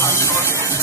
はい。